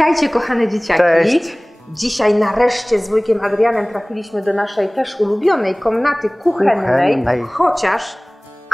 Witajcie kochane dzieciaki. Cześć. Dzisiaj nareszcie z wujkiem Adrianem trafiliśmy do naszej też ulubionej komnaty kuchennej, Kuchennej. chociaż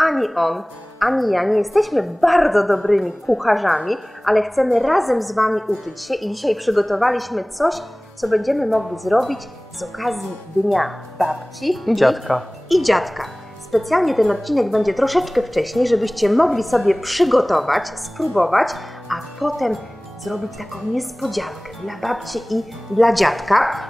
ani on, ani ja nie jesteśmy bardzo dobrymi kucharzami, ale chcemy razem z Wami uczyć się i dzisiaj przygotowaliśmy coś, co będziemy mogli zrobić z okazji Dnia Babci I dziadka. i dziadka. Specjalnie ten odcinek będzie troszeczkę wcześniej, żebyście mogli sobie przygotować, spróbować, a potem zrobić taką niespodziankę dla babci i dla dziadka.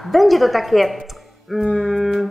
Będzie to takie mm,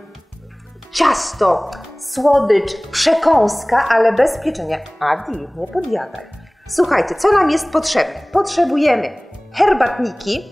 ciasto, słodycz, przekąska, ale bez pieczenia. Adi, nie podjadaj. Słuchajcie, co nam jest potrzebne? Potrzebujemy herbatniki,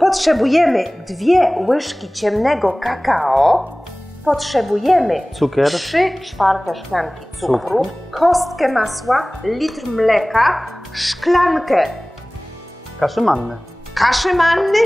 potrzebujemy dwie łyżki ciemnego kakao, potrzebujemy Cukier. 3 czwarte szklanki cukru, Cukru. kostkę masła, litr mleka, szklankę Kaszy manny. kaszy manny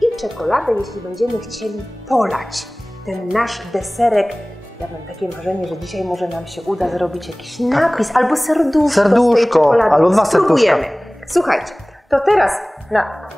i czekoladę, jeśli będziemy chcieli polać ten nasz deserek. Ja mam takie marzenie, że dzisiaj może nam się uda zrobić jakiś napis albo serduszko, z tej Serduszko, czekolady. albo dwa serduszka. Spróbujemy. Słuchajcie, to teraz na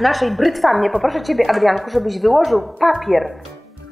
naszej brytwannie poproszę Ciebie, Adrianku, żebyś wyłożył papier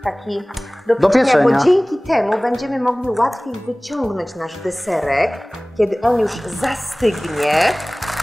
taki do Do pieczenia, bo dzięki temu będziemy mogli łatwiej wyciągnąć nasz deserek, kiedy on już zastygnie.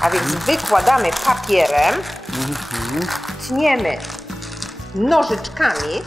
A więc wykładamy papierem, tniemy nożyczkami.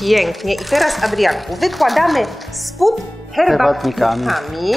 Pięknie. I teraz, Adrianku, wykładamy spód herbatnikami. Herbatnikami.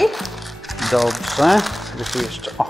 Dobrze. Tu jeszcze. O!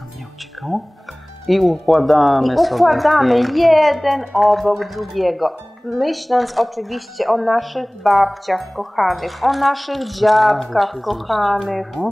Nam nie uciekało. I układamy I sobie. układamy pięknie. jeden obok drugiego. Myśląc oczywiście o naszych babciach kochanych, o naszych dziadkach kochanych, No.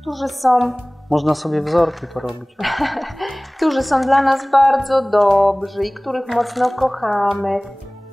którzy są, Można sobie wzorki porobić. którzy są dla nas bardzo dobrzy i których mocno kochamy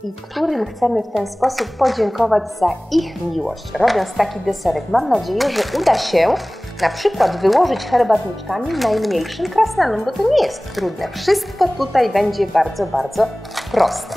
i którym chcemy w ten sposób podziękować za ich miłość, robiąc taki deserek. Mam nadzieję, że uda się na przykład wyłożyć herbatniczkami najmniejszym krasnalom, bo to nie jest trudne. Wszystko tutaj będzie bardzo, bardzo proste.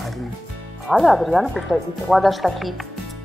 Ale Adrianku, tutaj układasz taki,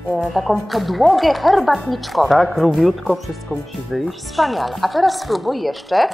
e, taką podłogę herbatniczkową. Tak, równiutko wszystko musi wyjść. Wspaniale. A teraz spróbuj jeszcze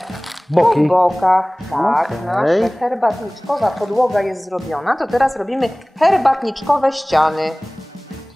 Boki. po bokach. Tak, Okej. nasza herbatniczkowa podłoga jest zrobiona. To teraz robimy herbatniczkowe ściany.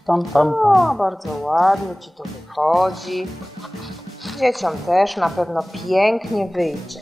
Tam, tam, O, tam. bardzo ładnie Ci to wychodzi. Dzieciom też na pewno pięknie wyjdzie.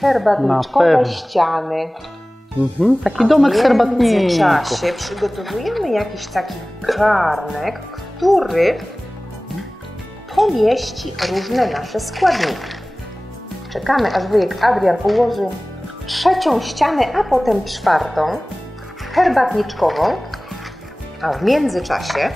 Herbatniczkowe Na pewno. ściany. Mhm, taki domek W herbatników. międzyczasie przygotowujemy jakiś taki garnek, który pomieści różne nasze składniki. Czekamy, aż wujek Adrian ułoży trzecią ścianę, a potem czwartą, herbatniczkową, a w międzyczasie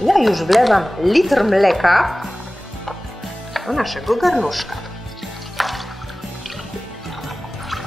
ja już wlewam litr mleka do naszego garnuszka.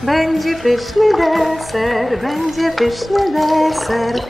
Będzie pyszny deser, będzie pyszny deser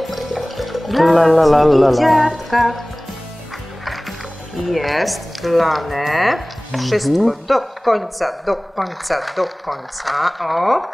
dla La, la, la, la, la. dziadka. Jest wlane. Wszystko do końca, do końca, do końca. O.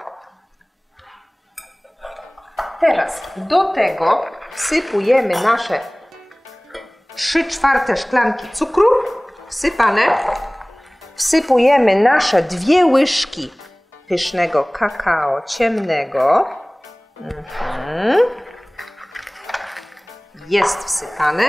Teraz do tego wsypujemy nasze 3 czwarte szklanki cukru wsypane. Wsypujemy nasze dwie łyżki pysznego kakao ciemnego. Mhm. Jest wsypane.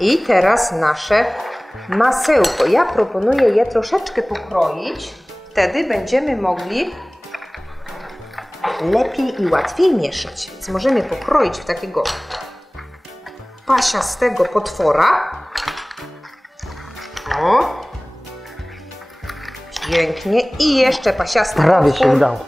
I teraz nasze masełko. Ja proponuję je troszeczkę pokroić. Wtedy będziemy mogli lepiej i łatwiej mieszać. Więc możemy pokroić w takiego pasiastego potwora. Pięknie. I jeszcze pasiasty Prawie się udało.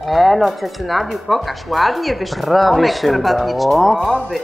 E, no ciociu Nadiu, pokaż, ładnie wyszedł Prawie się herbatniczkowy.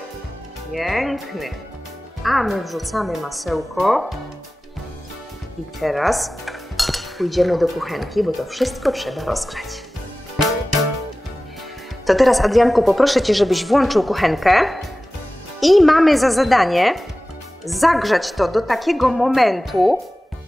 Piękny. A my wrzucamy masełko. I teraz pójdziemy do kuchenki, bo to wszystko trzeba rozgrzać. To teraz, Adrianku, poproszę Cię, żebyś włączył kuchenkę. I mamy za zadanie zagrzać to do takiego momentu,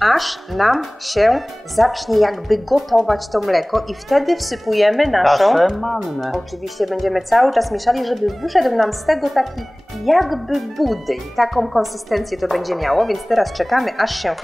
aż nam się zacznie jakby gotować to mleko i wtedy wsypujemy naszą... Kaszę mannę. Oczywiście będziemy cały czas mieszali, żeby wyszedł nam z tego taki jakby budyń. Taką konsystencję to będzie miało, więc teraz czekamy, aż się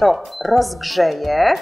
to rozgrzeje.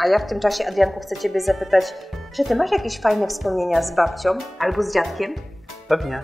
A ja w tym czasie, Adrianku, chcę Ciebie zapytać, czy Ty masz jakieś fajne wspomnienia z babcią albo z dziadkiem? pewnie.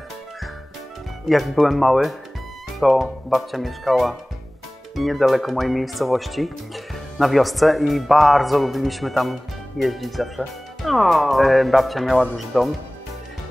Jak byłem mały, to babcia mieszkała niedaleko mojej miejscowości, na wiosce i bardzo lubiliśmy tam jeździć zawsze. O, E, Babcia miała duży dom,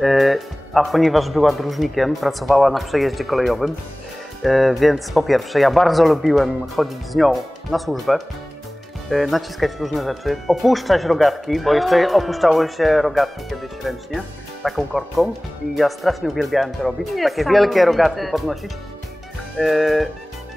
E, a ponieważ była dróżnikiem, pracowała na przejeździe kolejowym, e, więc po pierwsze ja bardzo lubiłem chodzić z nią na służbę, naciskać różne rzeczy, opuszczać rogatki, bo jeszcze opuszczały się rogatki kiedyś ręcznie, taką korbką. I ja strasznie uwielbiałem to robić, takie wielkie rogatki podnosić.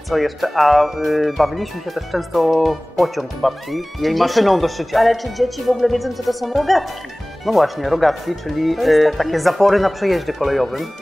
Co jeszcze? A y, bawiliśmy się też często w pociąg babci, jej Dzieci- maszyną do szycia. ale czy dzieci w ogóle wiedzą, co to są rogatki? No właśnie, rogatki, czyli taki- takie zapory na przejeździe kolejowym.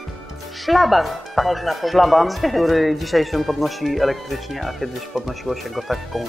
Szlaban, można powiedzieć. Tak, Szlaban, który dzisiaj się podnosi elektrycznie, a kiedyś podnosiło się go taką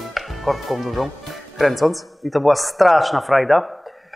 korbką dużą, kręcąc. I to była straszna frajda.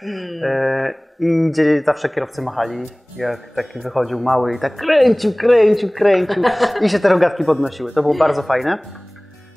Mm. E, I zawsze kierowcy machali, jak taki wychodził mały i tak kręcił, kręcił, kręcił. I się te rogatki podnosiły. To było bardzo fajne.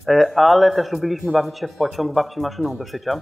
E, Ale też lubiliśmy bawić się w pociąg babci maszyną do szycia.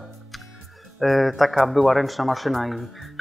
E, Taka była ręczna maszyna i,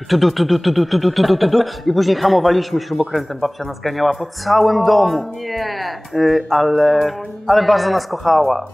tudu, tudu, tudu, tudu, tudu, tudu. I później hamowaliśmy śrubokrętem. Babcia nas ganiała po całym domu. O nie. Y, ale, O nie. ale bardzo nas kochała.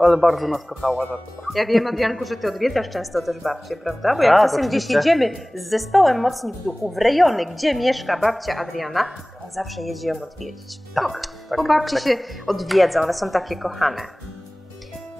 Ale bardzo nas kochała za to. Ja wiem, Adrianku, że ty odwiedzasz często też babcię, prawda? Bo Tak, jak czasem gdzieś jedziemy z zespołem Mocni w Duchu w rejony, gdzie mieszka babcia Adriana, to on zawsze jedzie ją odwiedzić. Tak, Bo, tak, bo babcie tak. się odwiedza, one są takie kochane.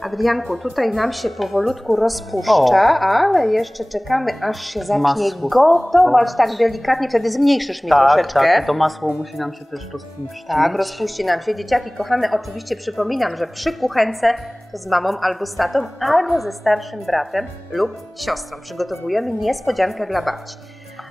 Adrianku, tutaj nam się powolutku rozpuszcza, O. ale jeszcze czekamy, aż się zacznie Masło. gotować tak delikatnie, wtedy zmniejszysz mi Tak, troszeczkę. tak, to masło musi nam się też rozpuścić. Tak, rozpuści nam się. Dzieciaki kochane, oczywiście przypominam, że przy kuchence to z mamą albo z tatą, albo ze starszym bratem lub siostrą przygotowujemy niespodziankę dla babci.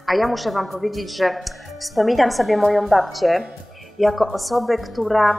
A ja muszę Wam powiedzieć, że wspominam sobie moją babcię jako osobę, która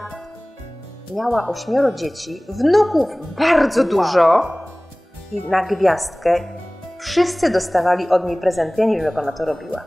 miała ośmioro dzieci, wnuków bardzo dużo i na gwiazdkę wszyscy dostawali od niej prezenty. Ja nie wiem, jak ona to robiła.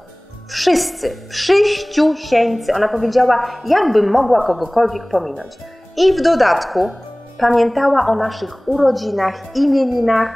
Wszyscy, wszyściusieńcy. Ona powiedziała, jakbym mogła kogokolwiek pominąć. I w dodatku pamiętała o naszych urodzinach, imieninach.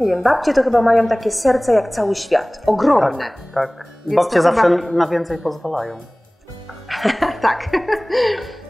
Nie wiem, babcie to chyba mają takie serce jak cały świat. Ogromne. Tak, tak. Więc Babcie zawsze chyba- na więcej pozwalają. Tak.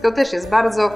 To też jest bardzo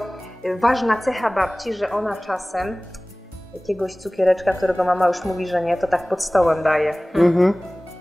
ważna cecha babci, że ona czasem jakiegoś cukiereczka, którego mama już mówi, że nie, to tak pod stołem daje. Mhm.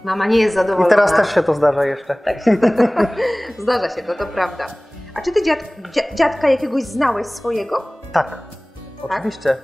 Mama nie jest zadowolona. I teraz też się to zdarza jeszcze. Tak się Zdarza się to, to prawda. A czy ty dziad, dzia- dziadka jakiegoś znałeś swojego? Tak, oczywiście.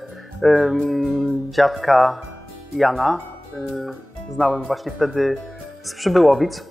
Ym, dziadka Jana y, znałem właśnie wtedy z Przybyłowic.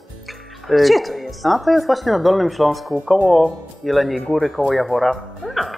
Y, Gdzie to jest? A to jest właśnie na Dolnym Śląsku, koło Jeleniej Góry, koło Jawora.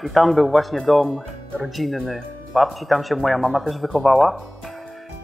I tam był właśnie dom rodzinny babci, tam się moja mama też wychowała.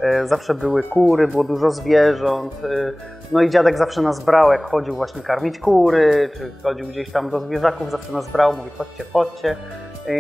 E, Zawsze były kury, było dużo zwierząt. e, No i dziadek zawsze nas brał, jak chodził właśnie karmić kury, czy chodził gdzieś tam do zwierzaków, zawsze nas brał, mówi chodźcie, chodźcie.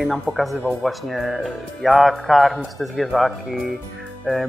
I nam pokazywał właśnie jak karmić te zwierzaki.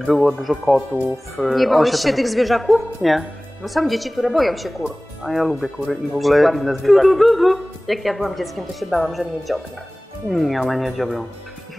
Było dużo kotów. Nie bałeś się też- tych zwierzaków? Nie, Bo są dzieci, które boją się kur. a ja lubię kury i w ogóle inne zwierzaki. Jak ja byłam dzieckiem, to się bałam, że mnie dziobnie. Nie, one nie dziobią.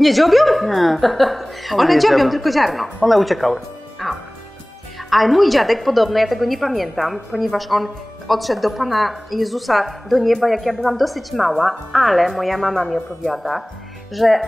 Nie dziobią? Nie. One nie dziobią, tylko ziarno. One uciekały. A. A mój dziadek podobno, ja tego nie pamiętam, ponieważ on odszedł do Pana Jezusa do nieba, jak ja byłam dosyć mała, ale moja mama mi opowiada, że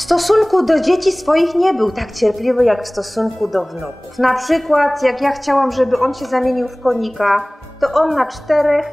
w stosunku do dzieci swoich nie był tak cierpliwy, jak w stosunku do wnuków. Na przykład, jak ja chciałam, żeby on się zamienił w konika, to on na czterech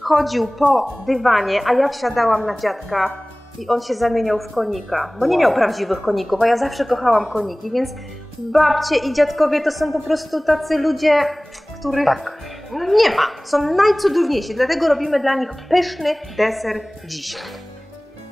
chodził po dywanie, a ja wsiadałam na dziadka i on się zamieniał w konika, bo nie Wow. miał prawdziwych koników, a ja zawsze kochałam koniki, więc babcie i dziadkowie to są po prostu tacy ludzie, których Tak. nie ma. Są najcudowniejsi, dlatego robimy dla nich pyszny deser dzisiaj.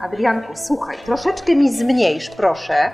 Adrianku, słuchaj, troszeczkę mi zmniejsz, proszę.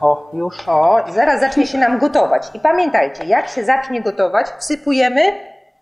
O, już. O, zaraz zacznie się nam gotować. I pamiętajcie, jak się zacznie gotować, wsypujemy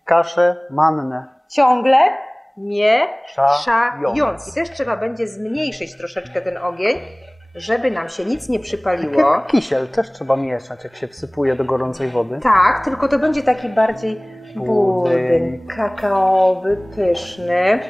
Kaszę mannę. ciągle mieszając. Szając. I też trzeba będzie zmniejszyć troszeczkę ten ogień, żeby nam się nic nie przypaliło. Kisiel też trzeba mieszać, jak się wsypuje do gorącej wody. Tak, tylko to będzie taki bardziej budyń Budyń. kakaowy, pyszny.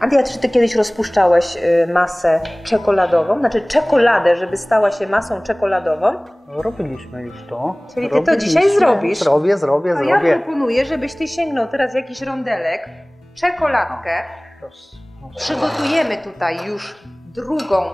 Antia, czy ty kiedyś rozpuszczałeś y, masę czekoladową? Znaczy czekoladę, żeby stała się masą czekoladową? Robiliśmy już to. Czyli ty to Robiliśmy. dzisiaj zrobisz? Zrobię, zrobię, To ja zrobię. proponuję, żebyś ty sięgnął teraz jakiś rondelek, czekoladkę. Proszę, proszę. Przygotujemy tutaj już drugą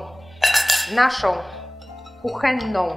naszą kuchenną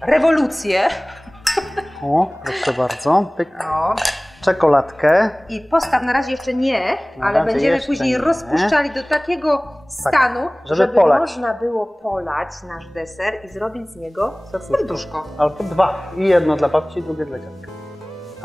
rewolucję. O, proszę bardzo. Pyk. O, Czekoladkę. I postaw na razie jeszcze nie, Na ale będziemy później nie. rozpuszczali do takiego stanu, żeby żeby, polać. można było polać nasz deser i zrobić z niego serduszko. Albo dwa. I jedno dla babci, drugie dla dziadka.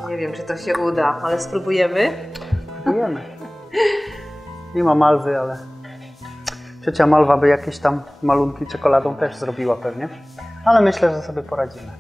Nie wiem, czy to się uda, ale spróbujemy. Próbujemy. Nie ma malwy, ale trzecia malwa by jakieś tam malunki czekoladą też zrobiła pewnie. Ale myślę, że sobie poradzimy.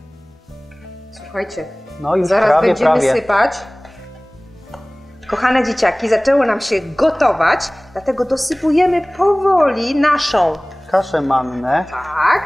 Słuchajcie, No już zaraz prawie, będziemy prawie. sypać. Kochane dzieciaki, zaczęło nam się gotować, dlatego dosypujemy powoli naszą Kaszę mannę. Tak.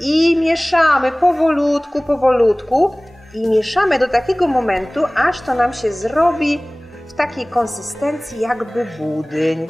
I mieszamy powolutku, powolutku. I mieszamy do takiego momentu, aż to nam się zrobi w takiej konsystencji jakby budyń.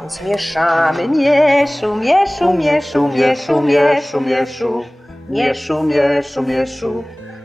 Więc mieszamy, mieszu, mieszu, mieszu, mieszu, mieszu, mieszu. Mieszu, mieszu, mieszu. Mieszu, mieszu, mieszu,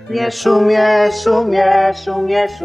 mieszu,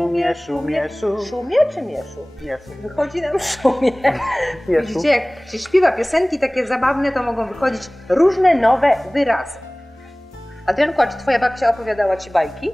mieszu, mieszu. Szumie czy mieszu? Mieszu. Wychodzi nam szumie. Mieszu. Widzicie, jak się śpiewa piosenki takie zabawne, to mogą wychodzić różne nowe wyrazy. Adrianku, a czy twoja babcia opowiadała ci bajki?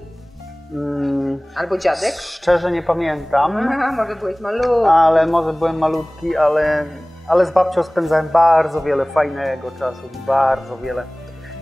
Mm, Albo dziadek? szczerze nie pamiętam, Aha, może byłeś malutki. ale może byłem malutki, ale, ale z babcią spędzałem bardzo wiele fajnego czasu, bardzo wiele.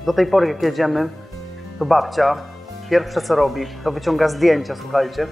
Do tej pory jak jedziemy, to babcia pierwsze co robi, to wyciąga zdjęcia, słuchajcie,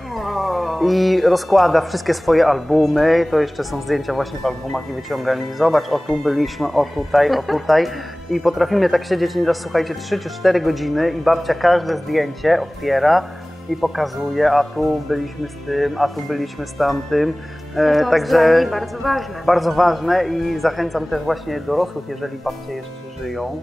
i rozkłada wszystkie swoje albumy, to jeszcze są zdjęcia właśnie w albumach i wyciąga i zobacz, o tu byliśmy, o tutaj, o tutaj. I potrafimy tak siedzieć nieraz, słuchajcie, 3 czy 4 godziny i babcia każde zdjęcie otwiera i pokazuje, a tu byliśmy z tym, a tu byliśmy z tamtym, E, No to także dla niej bardzo ważne. bardzo ważne i zachęcam też właśnie dorosłych, jeżeli babcie jeszcze żyją,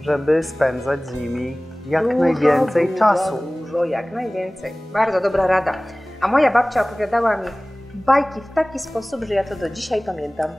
żeby spędzać z nimi jak Dużo, najwięcej dużo, czasu. Dużo, jak najwięcej. Bardzo dobra rada. A moja babcia opowiadała mi bajki w taki sposób, że ja to do dzisiaj pamiętam.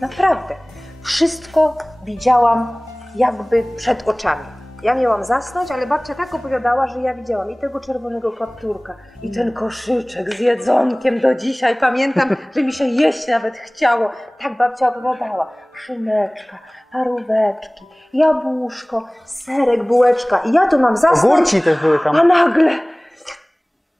Naprawdę. Wszystko widziałam jakby przed oczami. Ja miałam zasnąć, ale babcia tak opowiadała, że ja widziałam i tego czerwonego kapturka, i ten koszyczek z jedzonkiem do dzisiaj. Pamiętam, że mi się jeść nawet chciało. Tak babcia opowiadała. Szyneczka, paróweczki, jabłuszko, serek, bułeczka. I ja tu mam zasnąć, Ogórki też były tam. a nagle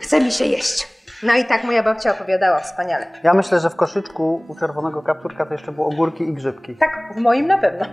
chce mi się jeść. No i tak moja babcia opowiadała wspaniale. Ja myślę, że w koszyczku u czerwonego kapturka to jeszcze były ogórki i grzybki. Tak, w moim na pewno.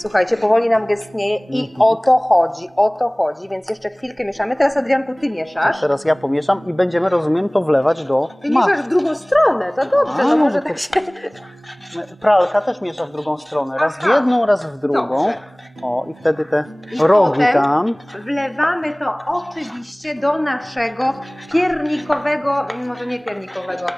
Słuchajcie, powoli nam gestnieje i Mhm. o to chodzi, o to chodzi, więc jeszcze chwilkę mieszamy. Teraz Adrianku, ty mieszasz. Teraz ja pomieszam i będziemy, rozumiem, to wlewać do Ty masy. mieszasz w drugą stronę, to dobrze, A, no może to- tak się... Pralka też miesza w drugą stronę. Raz w Aha. jedną, raz w drugą. Dobrze. O, i wtedy te I rogi potem- tam. Wlewamy to oczywiście do naszego piernikowego, może nie piernikowego,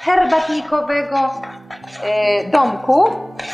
herbatnikowego e, domku,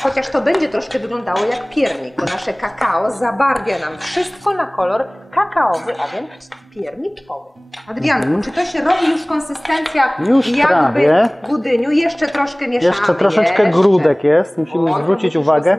chociaż to będzie troszkę wyglądało jak piernik, bo nasze kakao zabarwia nam wszystko na kolor kakaowy, a więc pierniczkowy. Adrianku, Mhm. czy to się robi już konsystencja Już jakby prawie. budyniu? Jeszcze troszkę mieszamy. Jeszcze troszeczkę jeszcze. grudek jest. Musimy O, zwrócić uwagę,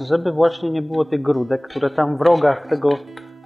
żeby właśnie nie było tych grudek, które tam w rogach tego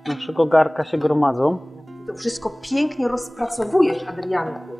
naszego garka się gromadzą. to wszystko pięknie rozpracowujesz, Adrianku.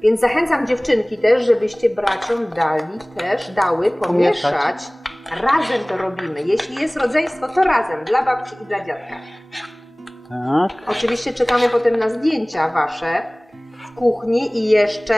Więc zachęcam dziewczynki też, żebyście braciom dali też, dały pomieszać. Pomieszać. Razem to robimy. Jeśli jest rodzeństwo, to razem, dla babci i dla dziadka. Tak. Oczywiście czekamy potem na zdjęcia wasze w kuchni i jeszcze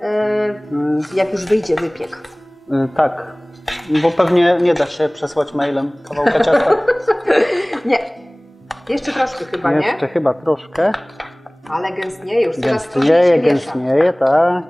yy, jak już wyjdzie wypiek. Y, Tak, bo pewnie nie da się przesłać mailem kawałka ciasta. Nie, jeszcze troszkę chyba, nie? Jeszcze chyba troszkę. Ale gęstnieje już, coraz Gęstnieje, gęstnieje, tak.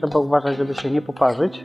Trzeba uważać, żeby się nie poparzyć.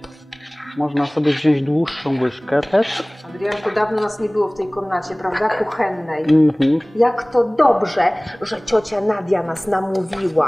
Można sobie wziąć dłuższą łyżkę też. Adrianku, dawno nas nie było w tej komnacie, prawda? Kuchennej. Mhm. Jak to dobrze, że ciocia Nadia nas namówiła,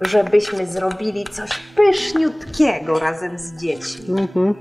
żebyśmy zrobili coś pyszniutkiego razem z dziećmi. Mhm.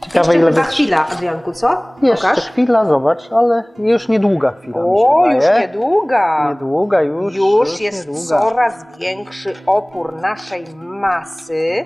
Ciekawe Jeszcze ile chyba chwila, Adrianku, co? Jeszcze Pokaż. chwila, zobacz, ale już niedługa chwila mi się O, już niedługa. Niedługa już. Już jest niedługa. coraz większy opór naszej masy,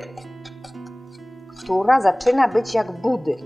która zaczyna być jak budyl.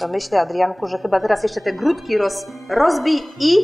To myślę, Adrianku, że chyba teraz jeszcze te grudki roz, rozbij i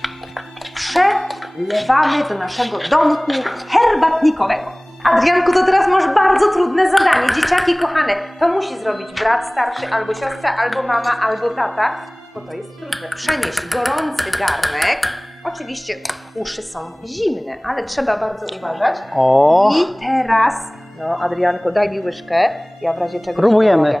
przelewamy do naszego domku herbatnikowego. Adrianku, to teraz masz bardzo trudne zadanie. Dzieciaki kochane, to musi zrobić brat starszy, albo siostra, albo mama, albo tata, bo to jest trudne. Przenieść gorący garnek. Oczywiście uszy są zimne, ale trzeba bardzo uważać. O, I teraz, no Adrianku, daj mi łyżkę, ja w razie czego Próbujemy.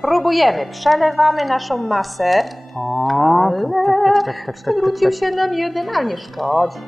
Próbujemy. Przelewamy naszą masę. o, tak, tak, tak, tak, tak, tak, tak. się nam jeden, ale nie szkodzi.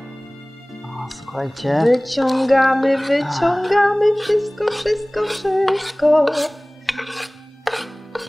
O, słuchajcie. Wyciągamy, wyciągamy wszystko, wszystko, wszystko.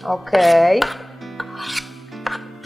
Okej.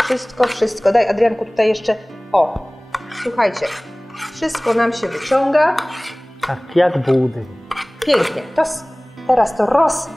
Wszystko, wszystko. Daj Adrianku tutaj jeszcze. O, słuchajcie. Wszystko nam się wyciąga. Tak jak budy. Pięknie. To teraz to roz.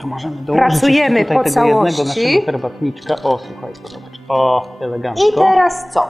Tu możemy dołożyć Pracujemy po tego jednego całości. naszego herbatniczka. O, słuchajcie, zobacz. O, elegancko. I teraz co?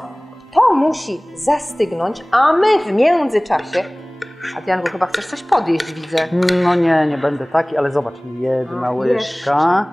To musi zastygnąć, a my w międzyczasie. Adrianku, chyba chcesz coś podjeść, widzę. No nie, nie będę taki, ale zobacz, jedna A, łyżka.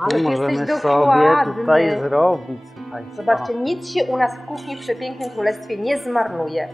Ale Tu ty możemy jesteś sobie tutaj zrobić. Słuchajcie. Zobaczcie, nic się u nas w kuchni w przepięknym królestwie nie zmarnuje.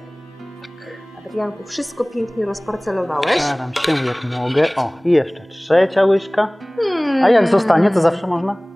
Adrianku, wszystko pięknie rozparcelowałeś. Staram się jak mogę. O, i jeszcze trzecia łyżka. Hmm. A jak zostanie, to zawsze można?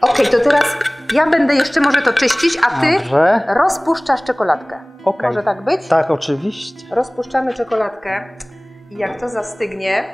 Okej, to teraz ja będę jeszcze może to czyścić, a ty Dobrze. rozpuszczasz czekoladkę. Okej. Może tak być? Tak, oczywiście. Rozpuszczamy czekoladkę i jak to zastygnie,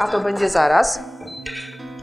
a to będzie zaraz,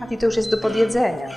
a ty to już jest do podjedzenia.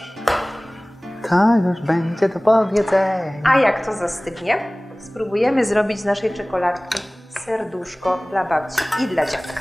Tak, już będzie do powiedzenia. A jak to zastygnie, spróbujemy zrobić z naszej czekoladki serduszko dla babci i dla dziadka.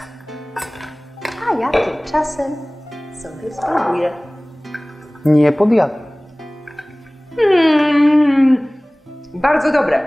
A ja tymczasem sobie spróbuję. Nie podjadę. Mm, bardzo dobre.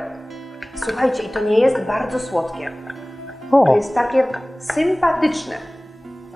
Słuchajcie, i to nie jest bardzo słodkie. To O, jest takie sympatyczne.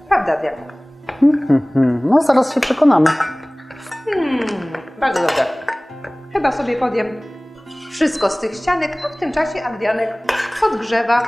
Prawda, Diana? mhm. no zaraz się przekonamy. Hmm, bardzo dobre. Chyba sobie podjem wszystko z tych ścianek, a w tym czasie Adrianek podgrzewa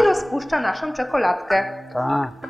i rozpuszcza naszą czekoladkę. tak.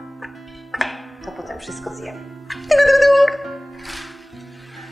To potem wszystko zjem.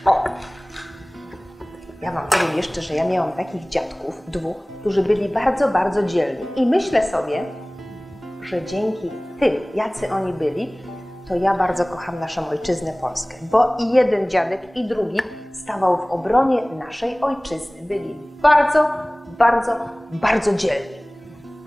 O! Ja wam powiem jeszcze, że ja miałam takich dziadków, dwóch, którzy byli bardzo, bardzo dzielni. I myślę sobie, że dzięki tym, jacy oni byli, to ja bardzo kocham naszą ojczyznę Polskę. Bo i jeden dziadek, i drugi stawał w obronie naszej ojczyzny. Byli bardzo, bardzo, bardzo dzielni.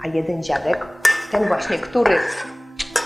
A jeden dziadek, ten właśnie, który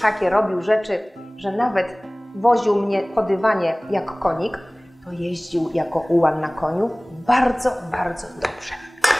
takie robił rzeczy, że nawet woził mnie po dywanie jak konik, to jeździł jako ułan na koniu bardzo, bardzo dobrze.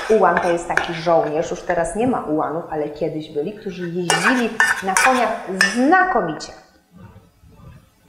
Ułan to jest taki żołnierz, już teraz nie ma ułanów, ale kiedyś byli, którzy jeździli na koniach znakomicie.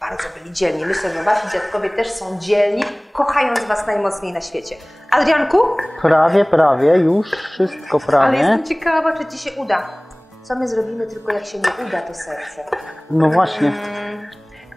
Bardzo byli dzielni. Myślę, że wasi dziadkowie też są dzielni, kochając was najmocniej na świecie. Adrianku, Prawie, prawie, już wszystko ale prawie. jestem ciekawa, czy ci się uda. Co my zrobimy tylko jak się nie uda to serce? No właśnie.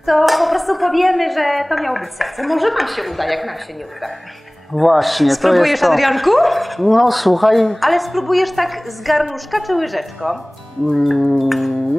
to po prostu powiemy, że to miało być serce. Może Wam się uda, jak nam się nie uda. Właśnie, to Spróbujesz, jest to. Adrianku? No słuchaj, Ale spróbujesz tak z garnuszka czy łyżeczką? mm,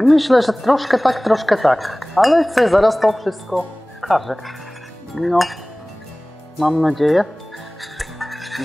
myślę, że troszkę tak, troszkę tak. Ale chcę zaraz to wszystko pokażę. No, mam nadzieję,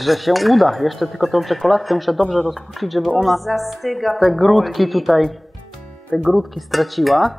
że się uda. Jeszcze tylko tą czekoladkę muszę dobrze rozpuścić, żeby ona te grudki tutaj, te grudki straciła.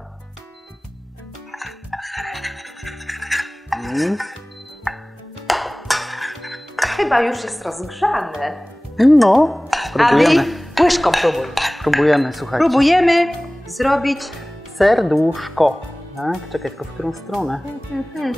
Mm. Chyba już jest rozgrzane. No, próbujemy, Ali, łyżką próbuj. próbujemy, słuchajcie. Próbujemy zrobić Serduszko. Tak, czekaj, tylko w którą stronę? Czekaj,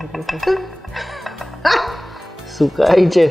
czekaj, czekaj. Słuchajcie,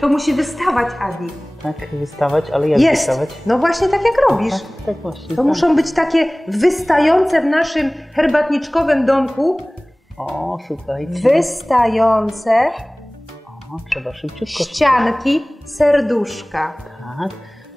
To musi wystawać, Adi. tak wystawać, ale jak Jest! wystawać? No właśnie tak jak robisz. Tak, tak właśnie. To tak. muszą być takie wystające w naszym herbatniczkowym domku. O, słuchajcie. Wystające O, trzeba szybciutko. ścianki serduszka. Tak.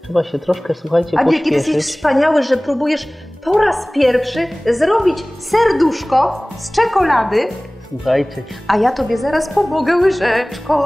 Trzeba się troszkę, słuchajcie, A ty jesteś pośpieszyć. wspaniały, że próbujesz po raz pierwszy zrobić serduszko z czekolady, Słuchajcie, a ja tobie zaraz pomogę łyżeczką.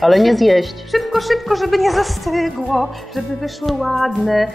ale nie zjeść. Szybko, szybko, żeby nie zastygło, żeby wyszło ładne.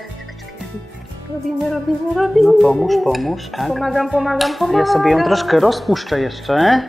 Robimy, robimy, robimy. No pomóż, pomóż, tak. Pomagam, pomagam, pomagam. Ja sobie ją troszkę rozpuszczę jeszcze.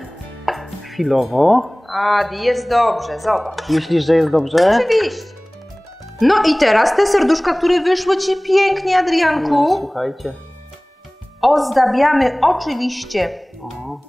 Chwilowo. Adi, jest dobrze, zobacz. Myślisz, że jest dobrze? Oczywiście. No i teraz te serduszka, które wyszły Ci pięknie, No, Adrianku, słuchajcie. ozdabiamy oczywiście O,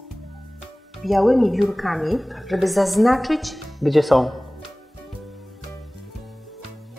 białymi wiórkami, żeby zaznaczyć gdzie są?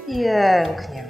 pięknie.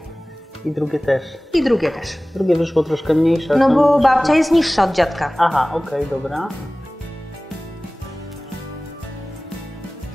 I drugie też. I drugie też. Drugie wyszło troszkę mniejsze. No bo babcia jest niższa od dziadka. Aha, okej, dobra.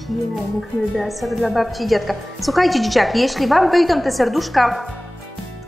Piękny deser dla babci i dziadka. Słuchajcie, dzieciaki, jeśli Wam wyjdą te serduszka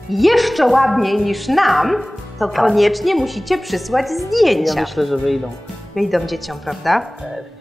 jeszcze ładniej niż nam, to Tak. koniecznie musicie przysłać Ja zdjęcia. myślę, że wyjdą. Wyjdą dzieciom, prawda? Pewnie.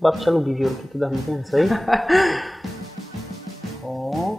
Babcia lubi wiórki, tu damy więcej. O,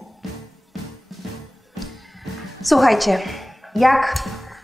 Słuchajcie, jak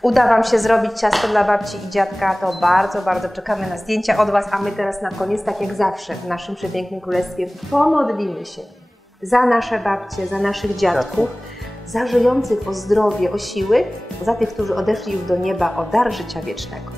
uda Wam się zrobić ciasto dla babci i dziadka, to bardzo, bardzo czekamy na zdjęcia od Was, a my teraz na koniec, tak jak zawsze w naszym przepięknym królestwie, pomodlimy się za nasze babcie, za naszych dziadków, za żyjących o zdrowie, o siły, za tych, którzy odeszli już do nieba, o dar życia wiecznego.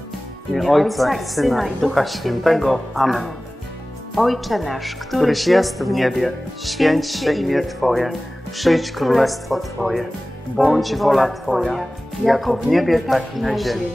W imię Ojca i Syna i Ducha Świętego. Amen. Ojcze nasz, któryś jest w niebie, święć się imię Twoje, przyjdź królestwo Twoje, bądź wola Twoja, jako w niebie, tak i na ziemi.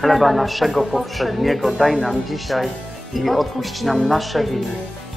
Chleba naszego powszedniego daj nam dzisiaj i odpuść nam nasze winy,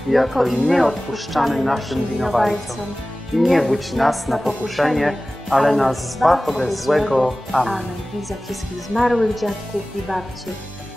jako i my odpuszczamy naszym winowajcom. I nie wódź nas na pokuszenie, ale nas zbaw ode złego. Amen. I za wszystkich zmarłych dziadków i babci.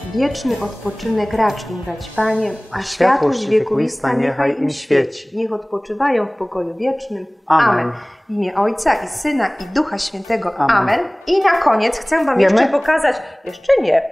Wieczny odpoczynek racz im dać, Panie, a, A światłość wiekuista niechaj im świeci. Niech odpoczywają w pokoju wiecznym. Amen. W imię Ojca i Syna i Ducha Świętego. Amen. Amen. I na koniec chcę Wam Wiemy? jeszcze pokazać, jeszcze nie,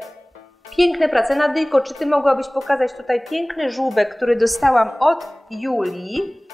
piękne prace. Nadyjko, czy Ty mogłabyś pokazać tutaj piękny żółbek, który dostałam od Julii?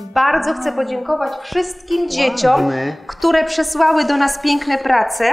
Bardzo chcę podziękować wszystkim dzieciom, Ładny. które przesłały do nas piękne prace.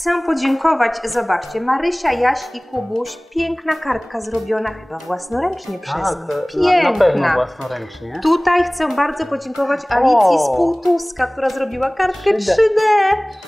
Chcę podziękować, zobaczcie, Marysia, Jaś i Kubuś, piękna kartka zrobiona chyba własnoręcznie przez Tak, nich. to Piękna. na, na pewno własnoręcznie. Tutaj chcę bardzo podziękować Alicji O! z Półtuska, która zrobiła kartkę 3D.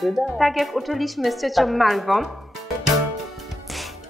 3D. Tak jak uczyliśmy z ciocią Tak. Malwą.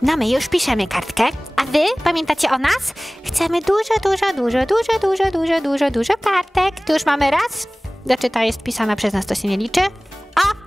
No my już piszemy kartkę, a wy pamiętacie o nas? Chcemy dużo, dużo, dużo, dużo, dużo, dużo, dużo, dużo kartek. Tu już mamy raz. Znaczy ta jest pisana przez nas, to się nie liczy. O!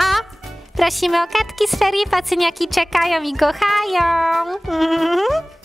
O! Prosimy o kartki z ferii, pacyniaki czekają i kochają. Mhm.